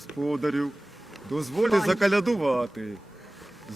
Господарю, дозволі закалядувати,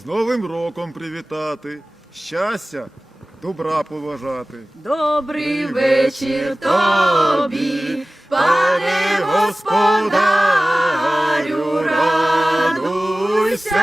з Новим роком привітати, щастя, добра поважати. Добрий вечір тобі, пане господарю, радуйся,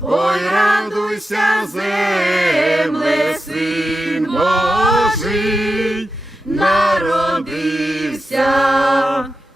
ой, радуйся, земле, син Божий, народився.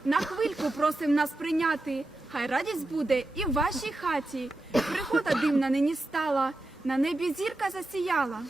На хвильку просим нас прийняти. Хай радість буде і в вашій хаті. Пригода дивна нині стала, на небі зірка засіяла.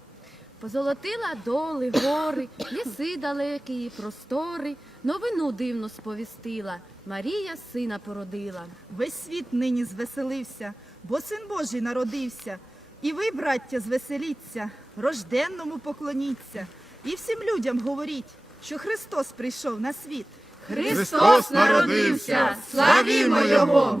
Позолотила доли, гори, ліси далекі і простори, новину дивну сповістила. Марія сина породила. Весь світ нині звеселився, бо син Божий народився. І ви, браття, звеселіться, рожденному поклоніться. І всім людям говоріть, що Христос прийшов на світ. Христос народився, славімо Його.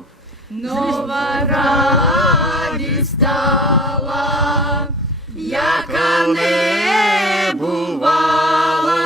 Нова радість стала, яка не бувала,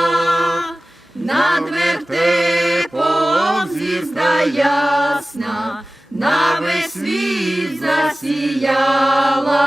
над вертепом звізда ясна, на весь світ засіяла,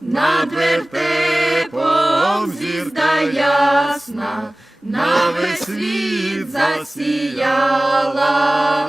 над вертепом звізда ясна, на весь світ засіяла.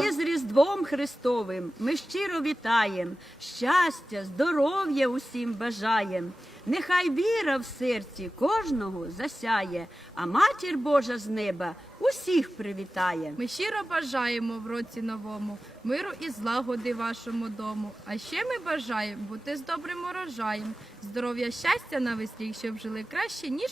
І з Різдвом Христовим ми щиро вітаєм, щастя, здоров'я усім бажаєм. Нехай віра в серці кожного засяє, а матір Божа з неба усіх привітає. Ми щиро бажаємо в році новому миру і злагоди вашому дому. А ще ми бажаємо бути з добрим урожаєм, здоров'я, щастя на весь щоб жили краще, ніж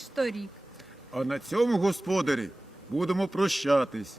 торік. А на цьому, господарі, будемо прощатись.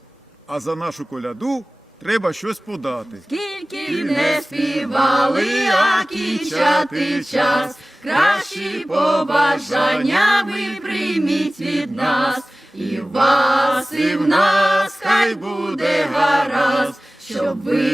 А за нашу коляду треба щось подати. Скільки не співали, а кінчати час. Кращі побажання ви прийміть від нас. І в вас, і в нас хай буде гаразд, щоб ви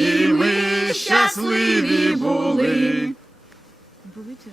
і ми щасливі були.